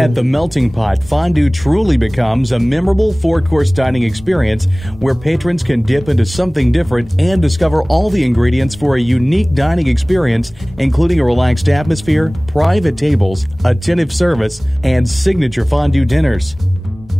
At the Melting Pot, fondue truly becomes a memorable four course dining experience where patrons can dip into something different and discover all the ingredients for a unique dining experience, including a relaxed atmosphere, private tables, attentive service, and signature fondue dinners.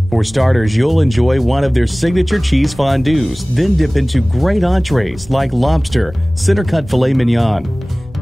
For starters, you'll enjoy one of their signature cheese fondues, then dip into great entrees like lobster, center cut filet mignon.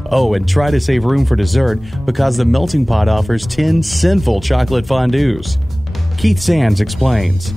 Oh, and try to save room for dessert because the melting pot offers 10 sinful chocolate fondues. Keith Sands explains.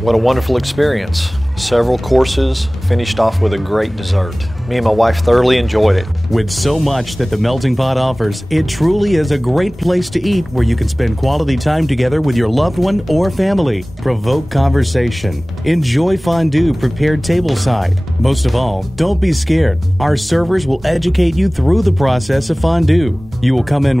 What a wonderful experience. Several courses, finished off with a great dessert. Me and my wife thoroughly enjoyed it. With so much that the Melting Pot offers, it truly is a great place to eat where you can spend quality time together with your loved one or family. Provoke conversation. Enjoy fondue prepared tableside. Most of all, don't be scared. Our servers will educate you through the process of fondue. You will come in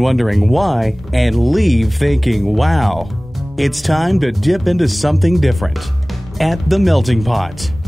wondering why and leave thinking, wow. It's time to dip into something different at the Melting Pot.